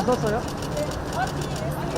Ondan sonra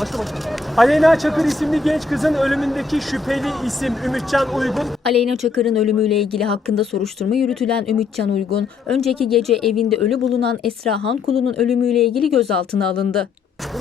Başla başla. Aleyna Çakır isimli genç kızın ölümündeki şüpheli isim Ümitcan Uygun Aleyna Çakır'ın ölümüyle ilgili hakkında soruşturma yürütülen Ümitcan Uygun, önceki gece evinde ölü bulunan Esra Hankulu'nun ölümüyle ilgili gözaltına alındı.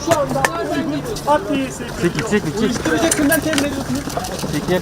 şu anda Uygun adliye sevk Çekil, çekil, çekil. Uyuşturucu kimden temin ediyorsunuz? Çekil.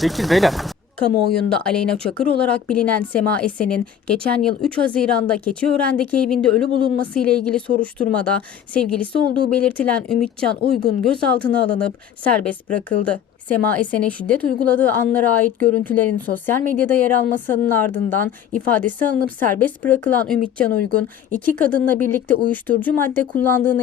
Çekil beyler. Kamuoyunda Aleyna Çakır olarak bilinen Sema Esen'in geçen yıl 3 Haziran'da Keçiören'deki evinde ölü bulunması ile ilgili soruşturmada sevgilisi olduğu belirtilen Ümitcan Uygun gözaltına alınıp serbest bırakıldı. Sema Esen'e şiddet uyguladığı anlara ait görüntülerin sosyal medyada yer almasının ardından ifadesi alınıp serbest bırakılan Ümitcan Uygun, iki kadınla birlikte uyuşturucu madde kullandığına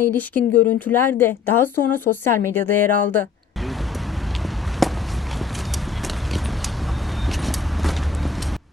ilişkin görüntüler de daha sonra sosyal medyada yer aldı.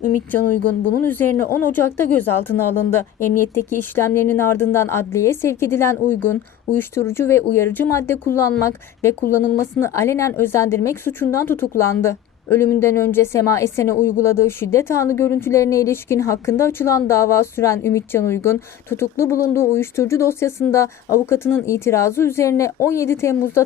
Ümitcan Uygun bunun üzerine 10 Ocak'ta gözaltına alındı. Emniyetteki işlemlerinin ardından adliyeye sevk edilen Uygun, uyuşturucu ve uyarıcı madde kullanmak ve kullanılmasını alenen özendirmek suçundan tutuklandı. Ölümünden önce Sema Esen'e uyguladığı şiddet anı görüntülerine ilişkin hakkında açılan dava süren Ümitcan Uygun, tutuklu bulunduğu uyuşturucu dosyasında avukatının itirazı üzerine 17 Temmuz'da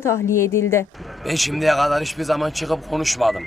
tahliye edildi. Ben şimdiye kadar hiçbir zaman çıkıp konuşmadım.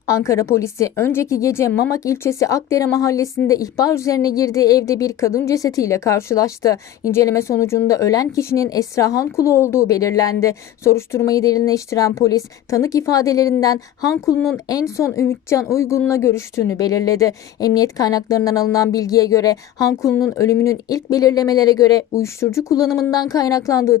Ankara polisi önceki gece Mamak ilçesi Akdere mahallesinde ihbar üzerine girdiği evde bir kadın cesetiyle karşılaştı. İnceleme sonucunda ölen kişinin Esra Hankulu olduğu belirlendi. Soruşturmayı derinleştiren polis tanık ifadelerinden Hankulu'nun en son Ümitcan Uygun'la görüştüğünü belirledi. Emniyet kaynaklarından alınan bilgiye göre Hankulu'nun ölümünün ilk belirlemelere göre uyuşturucu kullanımından kaynaklandığı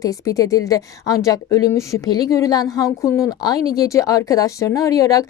tespit edildi. Ancak ölümü şüpheli görülen Hankulu'nun aynı gece arkadaşlarını arayarak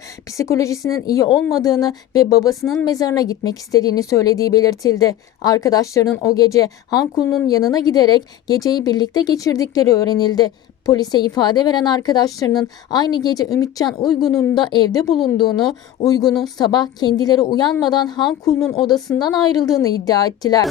psikolojisinin iyi olmadığını ve babasının mezarına gitmek istediğini söylediği belirtildi. Arkadaşlarının o gece Hankulu'nun yanına giderek geceyi birlikte geçirdikleri öğrenildi. Polise ifade veren arkadaşlarının aynı gece Ümitcan Uygun'un da evde bulunduğunu, Uygun'un sabah kendileri uyanmadan Hankulu'nun odasından ayrıldığını iddia ettiler.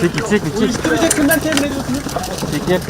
Çekil, çekil, çekil. Uyuşturucu kimden temin ediyorsunuz? Çekil.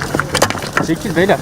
Çekil beyler.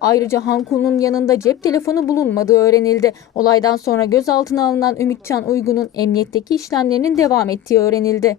Ayrıca Hankulu'nun yanında cep telefonu bulunmadığı öğrenildi. Olaydan sonra gözaltına alınan Ümitcan Uygun'un emniyetteki işlemlerinin devam ettiği öğrenildi.